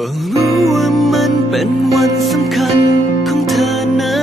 ก็รู้ว่ามันเป็นวันสำคัญของเธอนะ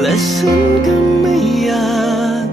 และฉันก็ไม่อยาก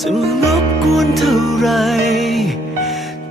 จะมารบกวนเท่าไร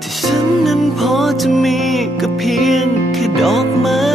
ที่ฉันนั้นพอจะมีก็เพียงแค่ดอกไม้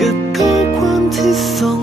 กับข้อความที่ส่ง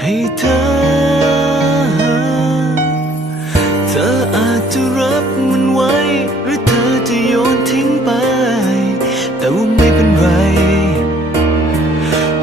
ให้เธอ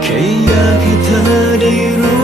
แค่อยากให้เธอได้รู้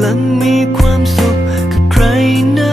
ำลังมีความสุขกับใครนะ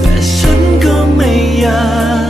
แต่ฉันก็ไม่อยา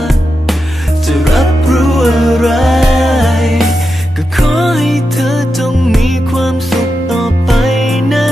กจะรับรู้อะไร ก็ขอให้เธอจงมีความสุขต่อไปนะ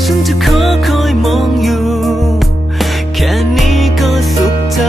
ฉันจะขอคอยมองอยู่ แค่นี้ก็สุขใจ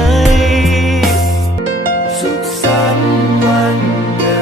สุขสันต์วันเกิ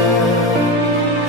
ด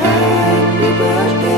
Happy birthday